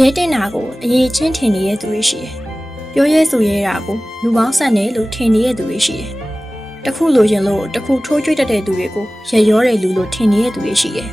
ရဲတင်တာကိုအရေးချင်းထင်နေတဲ့သူတွေရှိတယ်ပြောရဲဆိုရဲတာကိုလူပေါင်းဆက်နေလို့ထင်နေတဲ့သူတွေရှိတယ်တခုလိုချင်လို့တခုထိုးကြွတတ်တဲ့သူတွေကိုရရောတဲ့လူလို့ထင်နေတဲ့သူတွေရှိတယ်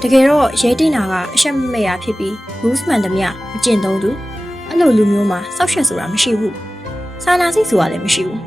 တကယ်တော့ရဲတင်တာကအရှက်မမဲ့ရဖြစ်ပြီး rules မှန်သမျှမကျင့်သုံးသူအဲ့လိုလူမျိုးမှာစောက်ရှက်ဆိုတာမရှိဘူးစာနာစိတ်ဆိုတာလည်းမရှိဘူး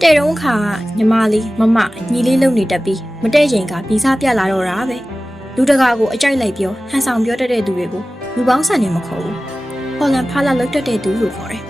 တဲ့တုန်းခါညီမလေးမမညီလေးလုံနေတတ်ပြီးမတဲ့ရင်ကဗီဇပြတ်လာတော့တာပဲလူတကာကိုအကြိုက်လိုက်ပြောဟန်ဆောင်ပြောတတ်တဲ့သူတွေကို လူပေါင်းဆန်နေမခေါ်ဘူးဟော်လန်ဖာလာလုတ်တတ်တဲ့သူလို့ခေါ်တယ်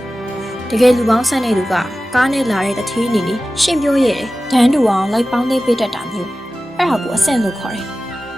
တကယ်လူပေါင်းဆန်တဲ့သူကကားနဲ့လာတဲ့တထေးနေနေရှင်းပြောရဲတယ်ဒန်းတူအောင်လိုက်ပေါင်းသိပေးတတ်တာမျိုးအဲ့ဒါကိုအဆင့်လို့ခေါ်တယ်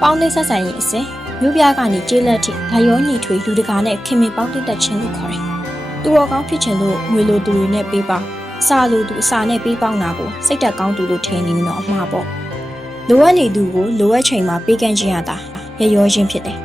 ပေါင်းသိဆက်ဆံရင်အဆင့်မြို့ပြကနေကျေးလက်ထိဓာရောညီထွေလူတကာနဲ့ခင်မင်ပေါင်းသိတတ်ခြင်းလို့ခေါ်တယ်သူတော်ကောင်းဖြစ်ခြင်းလို့ငွေလိုသူတွေနဲ့ပေးပါအစာလိုသူအစာနဲ့ပေးပေါင်းတာကိုစိတ်တက်ကောင်းသူလို့ထင်နေတော့အမှားပေါ့လိုအပ်နေသူကိုလိုအပ်ချိန်မှာပေးကမ်းခြင်းရတာရရောခြင်းဖြစ်တယ်တ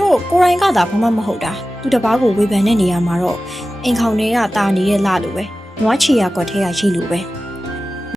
ချို့ကိုယ်တိုင်ကသာဘာမှမဟုတ်တာသူတစ်ပါးကိုဝေဖန်တဲ့နေရာမှာတော့အိမ်ခေါင်တွေကတာနေတဲ့လလိုပဲနွားချီရကွက်ထဲကရှိလိုပဲ